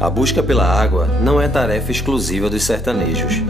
A busca pela água não é tarefa exclusiva dos sertanejos.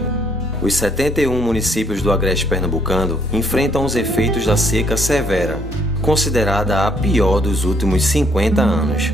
Os 71 municípios do Agreste Pernambucano enfrentam os efeitos da seca severa, considerada a pior dos últimos 50 anos.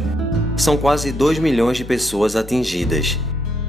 São quase 2 milhões de pessoas atingidas.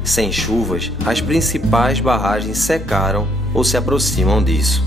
Sem chuvas, as principais barragens secaram ou se aproximam disso.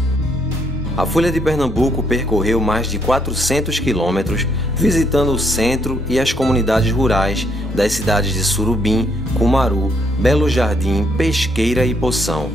A Folha de Pernambuco percorreu mais de 400 quilômetros visitando o centro e as comunidades rurais das cidades de Surubim, Cumaru, Belo Jardim, Pesqueira e Poção.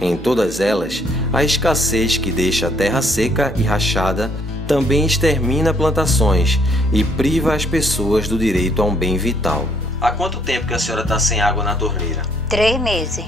Em todas elas, a escassez que deixa a terra seca e rachada também extermina plantações e priva as pessoas do direito a um bem vital. Há quanto tempo que a senhora está sem água na torneira? Três meses.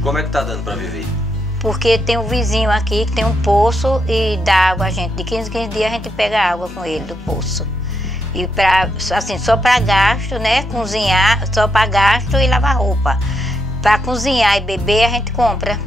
Como é que está dando para viver? Porque tem um vizinho aqui que tem um poço e dá água a gente. De 15 em 15 dias a gente pega água com ele do poço. E pra, assim, só para gasto, né? Cozinhar, só para gasto e lavar roupa. Para cozinhar e beber a gente compra.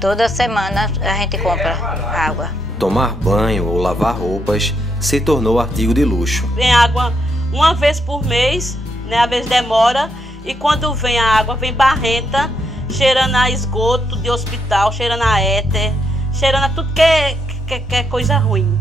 Toda semana a gente compra água. Tomar banho ou lavar roupas se tornou artigo de luxo. Vem água uma vez por mês, né? Às vezes demora. E quando vem a água, vem barrenta, cheirando a esgoto de hospital, cheirando a éter, cheirando a tudo que é, que, que é coisa ruim.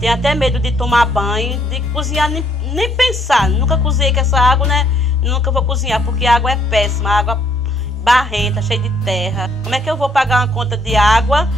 Tem até medo de tomar banho, de cozinhar, nem, nem pensar. Nunca cozinhei com essa água, né? Nunca vou cozinhar, porque a água é péssima, a água barrenta, cheia de terra. Como é que eu vou pagar uma conta de água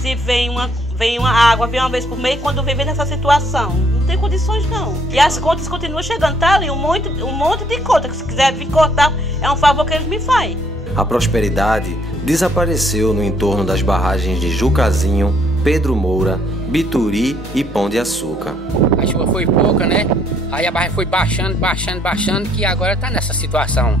se vem uma, vem uma água, vem uma vez por mês, quando vem nessa situação? Não tem condições não. E as contas continuam chegando, tá ali um monte, um monte de conta, se quiser vir cortar, é um favor que eles me fazem. A prosperidade desapareceu no entorno das barragens de Jucazinho, Pedro Moura, Bituri e Pão de Açúcar. A chuva foi pouca, né? Aí a barragem foi baixando, baixando, baixando, que agora tá nessa situação.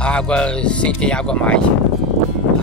A água sem ter água mais.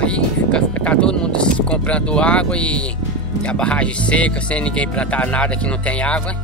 Aí fica, tá todo mundo comprando água e, e, a barragem seca, sem ninguém plantar nada que não tem água.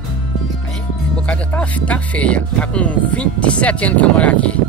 Aí a bocada tá, tá feia. Tá com 27 anos que eu moro aqui.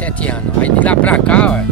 27 anos. Aí de lá pra cá,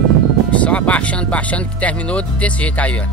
ó, só baixando, baixando, que terminou desse jeito aí, ó.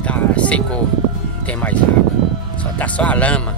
Tá, secou, não tem mais água. Só tá só a lama.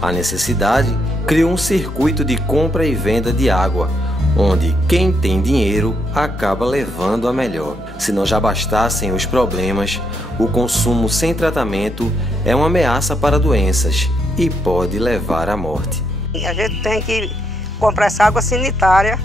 A necessidade criou um circuito de compra e venda de água, onde quem tem dinheiro acaba levando a melhor. Se não já bastassem os problemas, o consumo sem tratamento é uma ameaça para doenças e pode levar à morte. A gente tem que comprar essa água sanitária.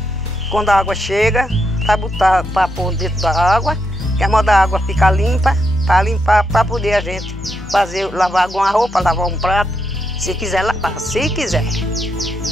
Quando a água chega, para botar para pôr dentro da água, que a moda da água fica limpa, para limpar, para poder a gente fazer, lavar alguma roupa, lavar um prato, se quiser lavar, se quiser.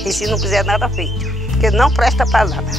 E se não quiser nada feito, porque não presta para nada.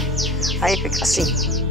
Aí fica assim.